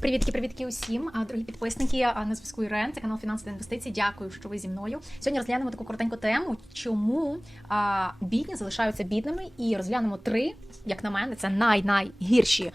Привітки, привітки усім, а, дорогі підписники. На зв'язку Ірен, це канал фінансові інвестиції. Дякую, що ви зі мною. Сьогодні розглянемо таку коротеньку тему, чому а, бідні залишаються бідними, і розглянемо три, як на мене, це най-найгірші,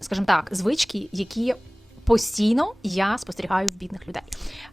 скажімо так, звички, які постійно я спостерігаю в бідних людей.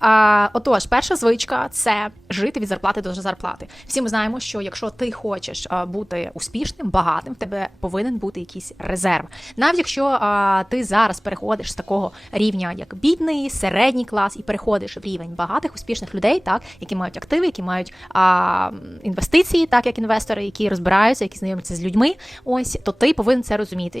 А, отож, перша звичка це жити від зарплати до зарплати. Всі ми знаємо, що якщо ти хочеш бути успішним, багатим, в тебе повинен бути якийсь резерв. Навіть якщо а, ти зараз переходиш з такого рівня, як бідний, середній клас, і переходиш в рівень багатих успішних людей, так які мають активи, які мають а, інвестиції, так як інвестори, які розбираються, які знайомляться з людьми. Ось то ти повинен це розуміти,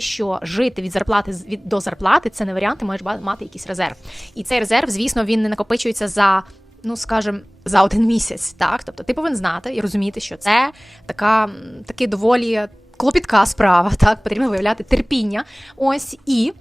що жити від зарплати до зарплати це не варіант, ти маєш мати якийсь резерв. І цей резерв, звісно, він не накопичується за. Ну, скажем, за один місяць, так. Тобто ти повинен знати і розуміти, що це така, таки доволі клопітка справа, так, потрібно виявляти терпіння. Ось і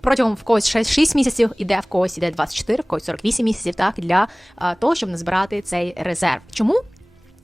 протягом в когось 6 місяців іде, в когось іде 24, в когось 48 місяців, так, для а, того, щоб назбирати цей резерв. Чому?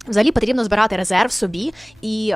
Взагалі потрібно збирати резерв собі і.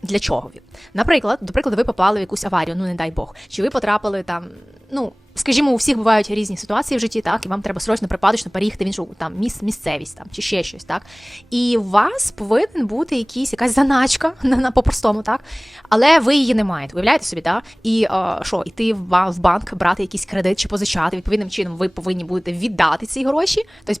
Для чого? Наприклад, до прикладу, ви попали в якусь аварію, ну не дай Бог, чи ви потрапили там, ну скажімо, у всіх бувають різні ситуації в житті, так, і вам треба срочно припадочно переїхати в іншу там міс, місцевість там чи ще щось, так. І у вас повинен бути якийсь якась заначка на, на по-простому, так, але ви її не маєте. Уявляєте собі, так? І е, що, йти в банк, брати якийсь кредит чи позичати. Відповідним чином ви повинні будете віддати ці гроші. Тобто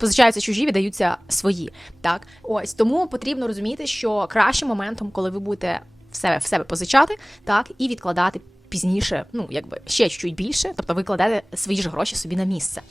позичаються чужі, віддаються свої. Так, ось тому потрібно розуміти, що кращим моментом, коли ви будете в себе в себе позичати, так і відкладати. Пізніше, ну якби ще чуть більше, тобто ви кладете свої ж гроші собі на місце.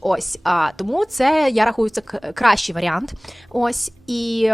Ось а тому це я рахую це кращий варіант. Ось і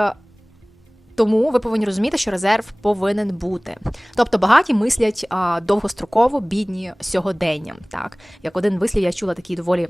тому ви повинні розуміти, що резерв повинен бути. Тобто багаті мислять а, довгостроково, бідні сьогодення. Так, як один вислів я чула такий доволі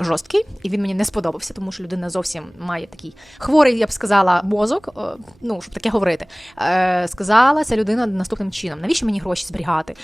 жорсткий, і він мені не сподобався, тому що людина зовсім має такий хворий, я б сказала, мозок. е, Ну, щоб таке говорити. Е, Сказала ця людина наступним чином: навіщо мені гроші зберігати?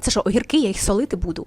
Це що, огірки, я їх солити буду.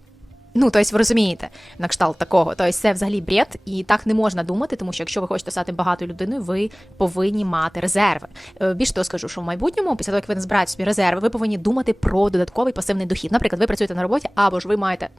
Ну, тобто, ви розумієте, на кшталт такого. Тобто, це взагалі бред, і так не можна думати, тому що якщо ви хочете стати багатою людиною, ви повинні мати резерви. Е, Більше того скажу, що в майбутньому, після того, як ви назбираєте собі резерви, ви повинні думати про додатковий пасивний дохід. Наприклад, ви працюєте на роботі, або ж ви маєте.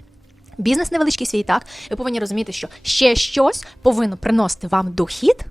Бізнес невеличкий свій, так ви повинні розуміти, що ще щось повинно приносити вам дохід,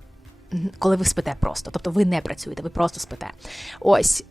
коли ви спите просто. Тобто ви не працюєте, ви просто спите. Ось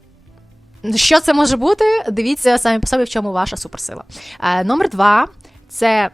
що це може бути? Дивіться самі по собі, в чому ваша суперсила. Е, номер два це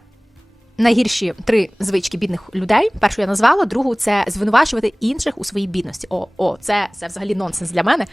найгірші три звички бідних людей. Першу я назвала, другу це звинувачувати інших у своїй бідності. О, о, це, це взагалі нонсенс для мене.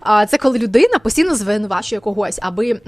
А, це коли людина постійно звинувачує когось, аби.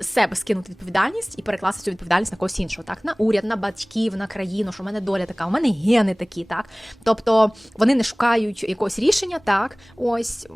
Себе скинути відповідальність і перекласти цю відповідальність на когось іншого, так на уряд, на батьків, на країну, що в мене доля така, у мене гени такі, так. Тобто вони не шукають якогось рішення, так, ось,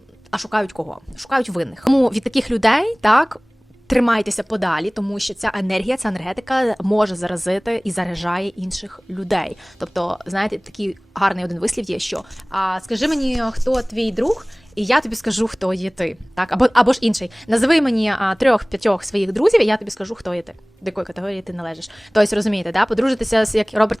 а шукають кого? Шукають винних. Тому від таких людей, так. Тримайтеся подалі, тому що ця енергія, ця енергетика може заразити і заряджає інших людей. Тобто, знаєте, такий гарний один вислів є, що а, скажи мені, хто твій друг, і я тобі скажу, хто є ти. Так, або або ж інший. Назови мені трьох-п'ятьох своїх друзів, і я тобі скажу, хто є ти, до якої категорії ти належиш. Тобто, розумієте, да? подружитися з як Роберт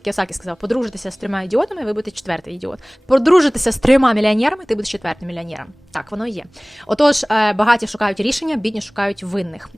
Кіосакі сказав, подружитися з трьома ідіотами, ви будете четвертий ідіот. Подружитися з трьома мільйонерами, ти будеш четвертим мільйонером. Так, воно і є. Отож, е, багаті шукають рішення, бідні шукають винних.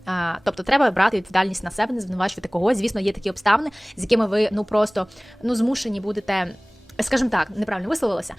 Тобто, треба брати відповідальність на себе, не звинувачувати когось. Звісно, є такі обставини, з якими ви ну просто ну змушені будете. Скажімо так, неправильно висловилася.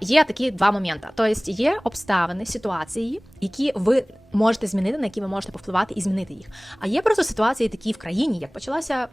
Є такі два моменти. Тобто є обставини, ситуації, які ви можете змінити, на які ви можете повпливати і змінити їх. А є просто ситуації такі в країні, як почалася.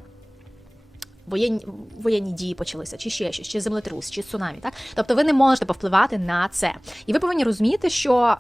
Воєнні, воєнні дії почалися, чи ще щось, чи землетрус, чи цунамі. Так? Тобто ви не можете повпливати на це. І ви повинні розуміти, що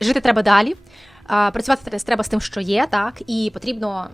жити треба далі, працювати треба з тим, що є, так, і потрібно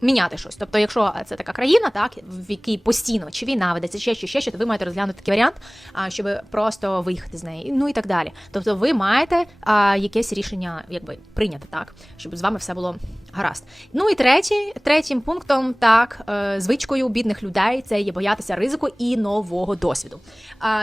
міняти щось. Тобто, якщо це така країна, так в якій постійно чи війна ведеться, ще що, ще що, то ви маєте розглянути такий варіант, а, щоб просто виїхати з неї, ну і так далі. Тобто, ви маєте а, якесь рішення, якби прийняти, так, щоб з вами все було гаразд. Ну і третій, третім пунктом, так, е, звичкою бідних людей це є боятися ризику і нового досвіду.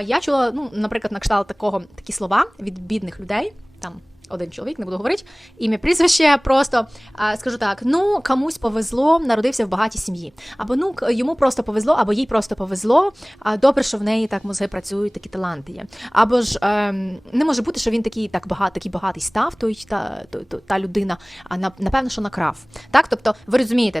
Я чула, ну, наприклад, на кшталт такого такі слова від бідних людей. Там один чоловік, не буду говорити, ім'я прізвище, просто а, скажу так: ну комусь повезло, народився в багатій сім'ї. Або ну йому просто повезло, або їй просто повезло. А добре, що в неї так мозги працюють, такі таланти є. Або ж ем, не може бути, що він такий так багатий, такий багатий став, той та, той- та людина, а на- напевно, що накрав. Так, тобто ви розумієте,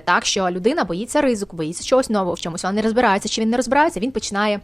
так, що людина боїться ризику, боїться чогось нового в чомусь, вона не розбирається, чи він не розбирається, він починає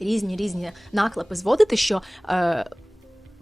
різні різні наклепи зводити, що. Е,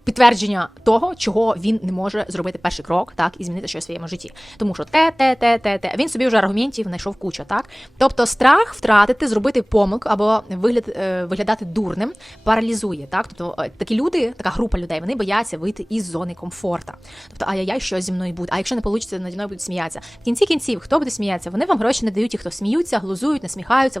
підтвердження того, чого він не може зробити перший крок, так і змінити щось в своєму житті. Тому що те, те, те, те, те. Він собі вже аргументів знайшов куча, так. Тобто страх втратити, зробити помилку або вигляд, е, виглядати дурним паралізує. Так, тобто е, такі люди, така група людей, вони бояться вийти із зони комфорта. Тобто, ай-яй-яй, що зі мною буде. А якщо не вийде, наді мною будуть сміятися. В кінці кінців, хто буде сміятися? Вони вам гроші не дають, ті, хто сміються, глузують, насміхаються,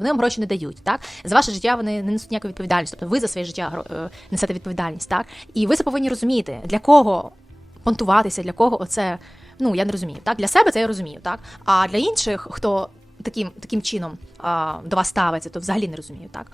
вони вам гроші не дають. Так за ваше життя вони не несуть ніякої відповідальності. Тобто ви за своє життя е, несете відповідальність, так і ви це повинні розуміти, для кого понтуватися, для кого оце. Ну я не розумію. Так для себе це я розумію, так а для інших, хто таким таким чином а, до вас ставиться, то взагалі не розумію, так.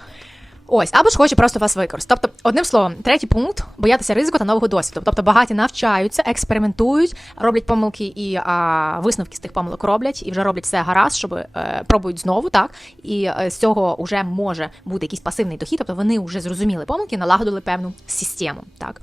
Ось, або ж хоче просто вас використати. Тобто, одним словом, третій пункт боятися ризику та нового досвіду. Тобто багаті навчаються, експериментують, роблять помилки і а, висновки з тих помилок роблять, і вже роблять все гаразд, щоб е, пробують знову, так і е, з цього вже може бути якийсь пасивний дохід. Тобто вони вже зрозуміли помилки, налагодили певну систему. Так.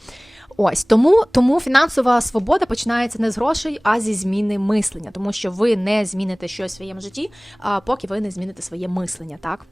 Ось тому, тому фінансова свобода починається не з грошей, а зі зміни мислення, тому що ви не зміните щось в своєму житті, а поки ви не зміните своє мислення, так.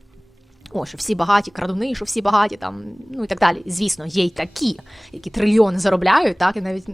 О, що всі багаті крадуни, що всі багаті там, ну і так далі. Звісно, є й такі, які трильйони заробляють, так, і навіть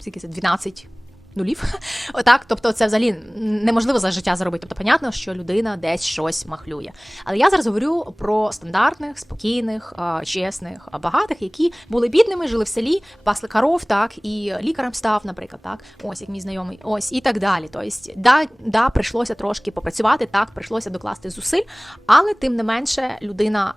скільки це 12 нулів. Отак, тобто це взагалі неможливо за життя заробити. Тобто, понятно, що людина десь щось махлює. Але я зараз говорю про стандартних, спокійних, чесних, багатих, які були бідними, жили в селі, пасли коров, так, і лікарем став, наприклад, так, ось як мій знайомий, ось і так далі. Тобто, да, да, прийшлося трошки попрацювати, так, прийшлося докласти зусиль, але тим не менше людина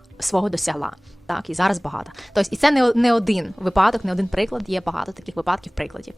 свого досягла. Так, і зараз багата. Тобто, і це не, не один випадок, не один приклад, є багато таких випадків прикладів.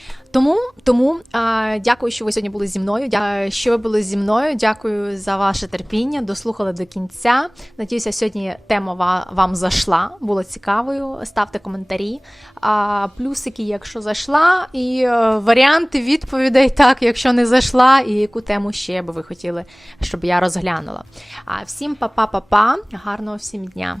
Тому, тому а, дякую, що ви сьогодні були зі мною. Дякую, що ви були зі мною. Дякую за ваше терпіння. Дослухали до кінця. Надіюся, сьогодні тема вам зайшла, було цікавою. Ставте коментарі. А, плюсики, якщо зайшла, і е, варіанти відповідей, так, якщо не зайшла, і яку тему ще би ви хотіли, щоб я розглянула. А всім па-па-па-па, гарного всім дня.